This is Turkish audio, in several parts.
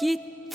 Gittin.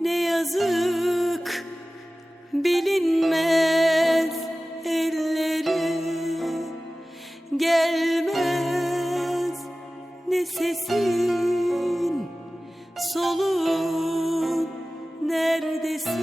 Ne yazık bilinmez elleri. Gelmez ne sesin soluğun neredesin?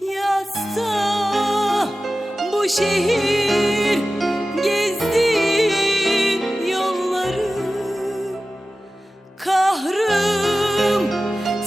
Yasta bu şehir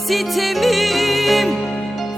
sitemim,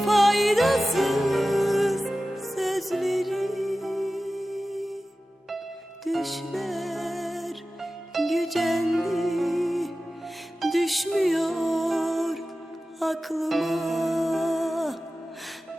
faydasız sözleri Düşler gücendi, düşmüyor aklıma.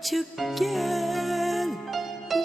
Çık gel,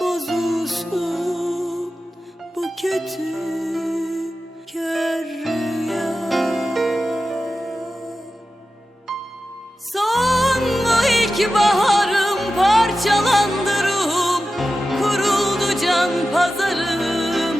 bozulsun ilk baharım parçalandı ruhum Kuruldu can pazarım.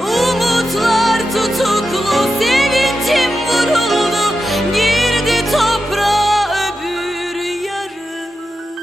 Umutlar tutuklu sevincim vuruldu Girdi toprağa öbür yarım.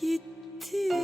Gitti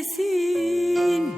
ne sesin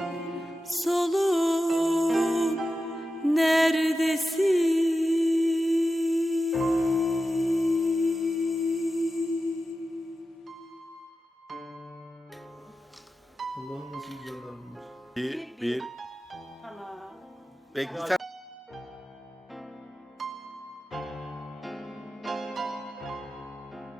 soluğun neredesin? Allah'ım nasıl güzeller bunlar. Bir, bir. Tamam. Bekle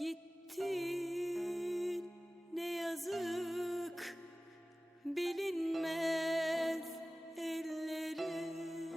Gittin ne yazık bilinmez elleri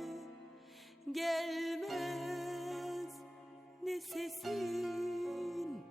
gelmez ne sesin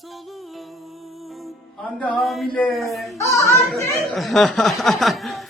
soluğun Anne hamile.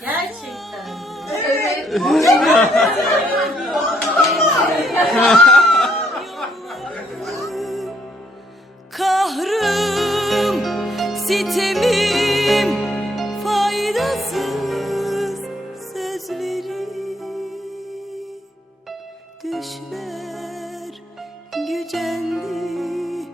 Gerçekten. Kahrım, sitemim, faydasız sözleri Düşler gücendi,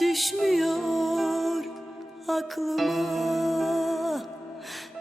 düşmüyor aklıma.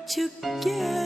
Çık gel,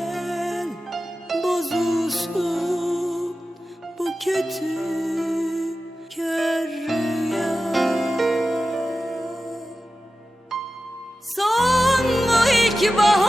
you behind.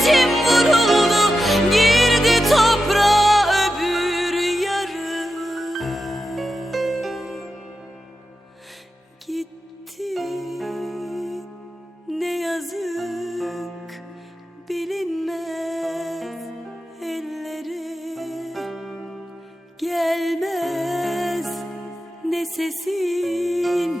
sesin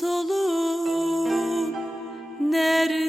soluğu nerede?